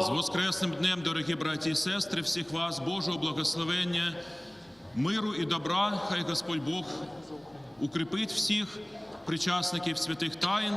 З Воскресним днем, дорогі браті і сестри, всіх вас, Божого благословення, миру і добра, хай Господь Бог укріпить всіх причасників святих тайн,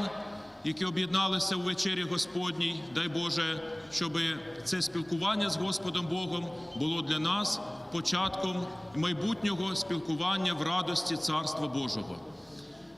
які об'єдналися у вечері Господній. Дай Боже, щоб це спілкування з Господом Богом було для нас початком майбутнього спілкування в радості Царства Божого.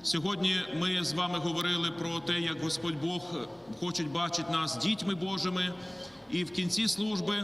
Сьогодні ми з вами говорили про те, як Господь Бог хоче бачити нас дітьми Божими. І в кінці служби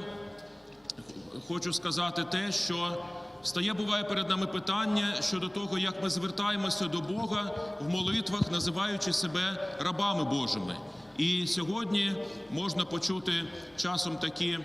хочу сказати те, що стає буває перед нами питання щодо того, як ми звертаємося до Бога в молитвах, називаючи себе рабами Божими. І сьогодні можна почути часом такі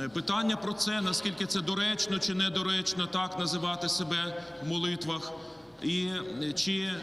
е, питання про це, наскільки це доречно чи недоречно так називати себе в молитвах, і е, чи е,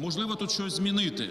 можливо тут щось змінити.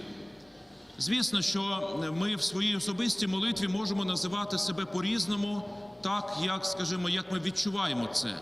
Звісно, що ми в своїй особистій молитві можемо називати себе по-різному, так як, скажімо, як ми відчуваємо це.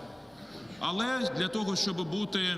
Але для того, щоб бути е,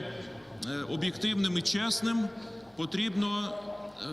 об'єктивним і чесним, потрібно е,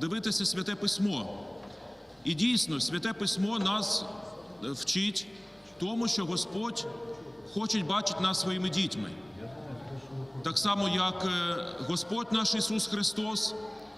дивитися святе письмо. І дійсно, святе письмо нас е, вчить тому, що Господь хоче бачити нас своїми дітьми. Так само, як Господь наш Ісус Христос,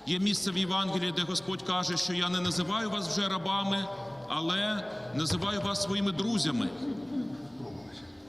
є місце в Євангелії, де Господь каже, що я не називаю вас вже рабами, але називаю вас своїми друзями.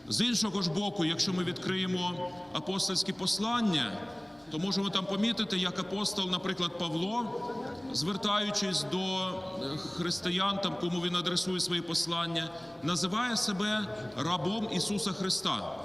З іншого ж боку, якщо ми відкриємо апостольські послання, то можемо там помітити, як апостол, наприклад, Павло, звертаючись до е, християн, там, кому він адресує свої послання, називає себе рабом Ісуса Христа.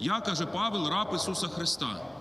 Я, каже Павел, раб Ісуса Христа.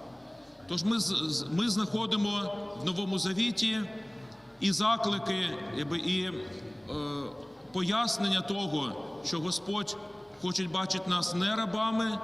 Тож ми, ми знаходимо в Новому Завіті і заклики, і е, пояснення того, що Господь хоче бачити нас не рабами,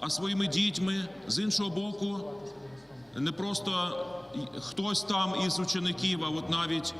а своїми дітьми. З іншого боку, не просто хтось там із учеників, а от навіть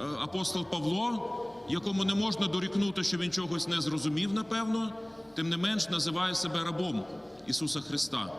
е, апостол Павло, якому не можна дорікнути, що він чогось не зрозумів, напевно, тим не менш називає себе рабом Ісуса Христа.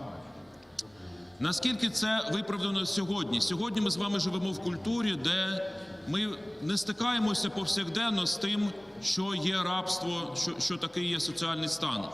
Наскільки це виправдано сьогодні? Сьогодні ми з вами живемо в культурі, де ми не стикаємося повсякденно з тим, що є рабство, що, що такий є соціальний стан.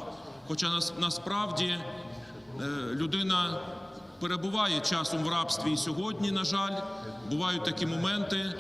Хоча нас, насправді е, людина перебуває часом в рабстві і сьогодні, на жаль, бувають такі моменти,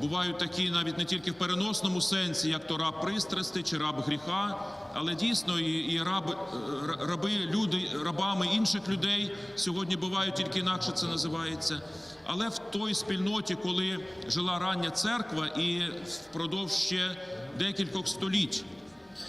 бувають такі навіть не тільки в переносному сенсі, як то раб пристрасти чи раб гріха, але дійсно і, і раби, е, раби, люди, рабами інших людей сьогодні бувають тільки інакше це називається. Але в той спільноті, коли жила рання церква, і впродовж ще декількох століть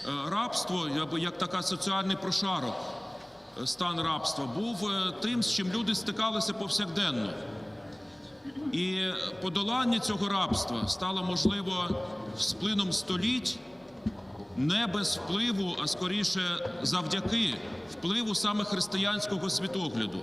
е, рабство, як така соціальний прошарок, е, стан рабства, був тим, з чим люди стикалися повсякденно. І подолання цього рабства стало можливо з плином століть не без впливу, а скоріше завдяки впливу саме християнського світогляду.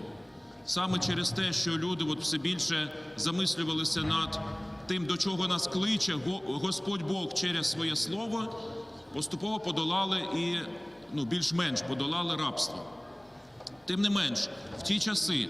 Саме через те, що люди от все більше замислювалися над тим, до чого нас кличе Господь Бог через своє слово, поступово подолали і ну, більш-менш подолали рабство. Тим не менш, в ті часи,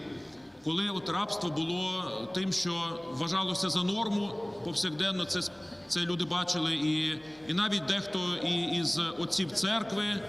коли от рабство було тим, що вважалося за норму, повсякденно це, це люди бачили, і, і навіть дехто і, із отців церкви е,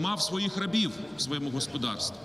мав своїх рабів в своєму господарстві.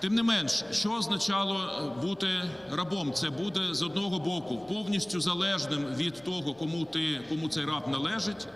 Тим не менш, що означало е, бути рабом? Це буде з одного боку повністю залежним від того, кому ти кому цей раб належить.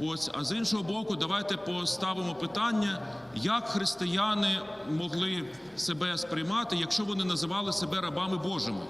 Ось, а з іншого боку, давайте поставимо питання, як християни могли себе сприймати, якщо вони називали себе рабами Божими.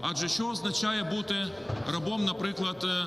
Адже що означає бути рабом, наприклад, е,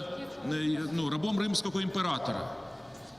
ну, рабом римського імператора?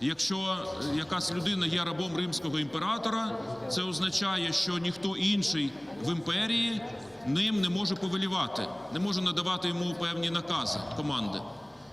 Якщо якась людина є рабом римського імператора, це означає, що ніхто інший в імперії ним не може повелівати, не може надавати йому певні накази, команди,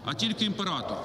а тільки імператор.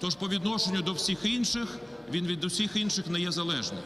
Тож по відношенню до всіх інших він від усіх інших не є залежним.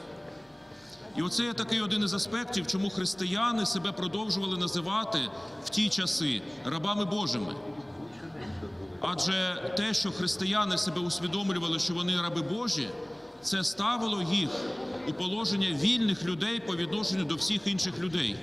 І оце є такий один із аспектів, чому християни себе продовжували називати в ті часи рабами Божими. Адже те, що християни себе усвідомлювали, що вони раби Божі, це ставило їх у положення вільних людей по відношенню до всіх інших людей.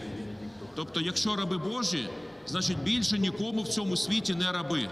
Тобто, якщо раби Божі, значить більше нікому в цьому світі не раби.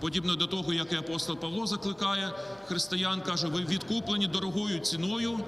Подібно до того, як і апостол Павло закликає християн, каже, ви відкуплені дорогою ціною,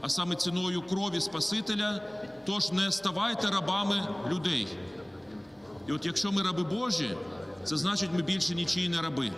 а саме ціною крові Спасителя, тож не ставайте рабами людей. І от якщо ми раби Божі, це значить ми більше нічиї не раби.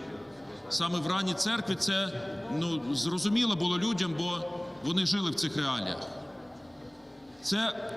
Саме в ранній церкві це ну, зрозуміло було людям, бо вони жили в цих реаліях. Це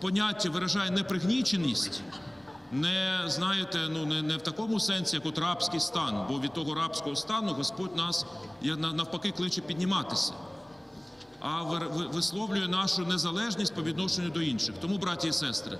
поняття виражає непригніченість, не знаєте, ну не, не в такому сенсі, як от рабський стан, бо від того рабського стану Господь нас навпаки кличе підніматися, а ви- ви- висловлює нашу незалежність по відношенню до інших. Тому, браті і сестри,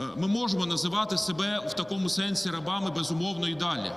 е, ми можемо називати себе в такому сенсі рабами безумовно і далі.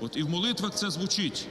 От і в молитвах це звучить.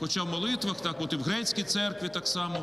Хоча в молитвах, так от і в грецькій церкві так само.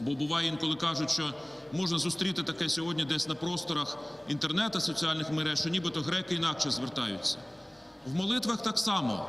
Бо буває інколи кажуть, що можна зустріти таке сьогодні десь на просторах інтернету, соціальних мереж, що нібито греки інакше звертаються. В молитвах так само.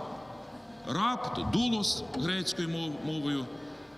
Раб, дулос грецькою мовою,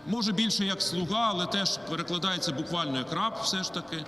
може більше як слуга, але теж перекладається буквально як раб, все ж таки.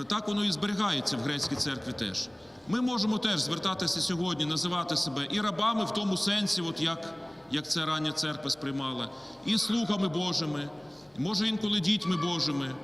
Е, Так воно і зберігається в грецькій церкві теж. Ми можемо теж звертатися сьогодні, називати себе і рабами в тому сенсі, от як, як це рання церква сприймала, і слугами Божими, може інколи дітьми Божими.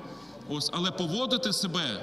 Ось, але поводити себе,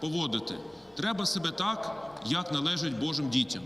поводити, треба себе так, як належить Божим дітям.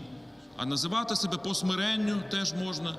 А називати себе по смиренню теж можна.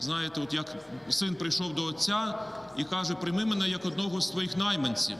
Знаєте, от як син прийшов до отця і каже: прийми мене як одного з твоїх найманців.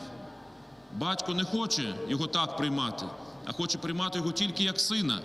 Батько не хоче його так приймати, а хоче приймати його тільки як сина.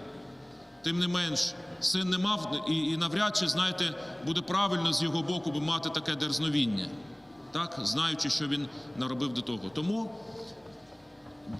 Тим не менш, син не мав і, і навряд чи, знаєте, буде правильно з його боку би мати таке дерзновіння, так, знаючи, що він наробив до того. Тому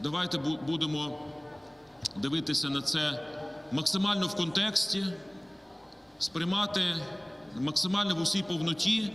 давайте будемо дивитися на це максимально в контексті, сприймати максимально в усій повноті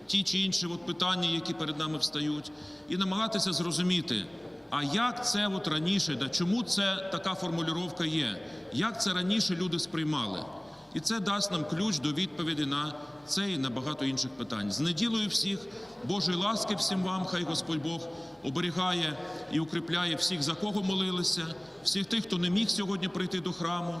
ті чи інші от питання, які перед нами встають, і намагатися зрозуміти, а як це от раніше, да, чому це така формулювання є, як це раніше люди сприймали. І це дасть нам ключ до відповіді на це і на багато інших питань. З неділею всіх, Божої ласки всім вам, хай Господь Бог оберігає і укріпляє всіх, за кого молилися, всіх тих, хто не міг сьогодні прийти до храму,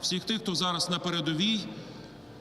всіх тих, хто зараз на передовій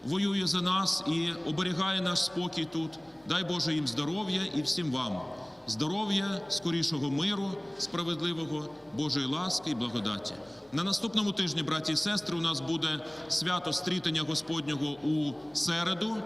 воює за нас і оберігає наш спокій тут. Дай Боже їм здоров'я і всім вам. Здоров'я, скорішого миру, справедливого, Божої ласки і благодаті. На наступному тижні, браті і сестри, у нас буде свято стрітення Господнього у середу.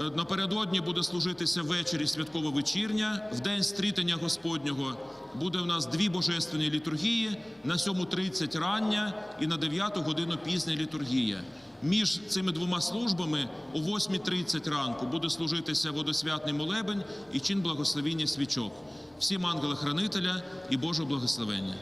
Е, Напередодні буде служитися ввечері святкова вечірня. В день стрітення Господнього буде в нас дві божественні літургії на 7.30 рання і на 9 годину пізня літургія. Між цими двома службами о 8.30 ранку буде служитися водосвятний молебень і чин благословіння свічок. Всім ангела-хранителя і Божого благословення.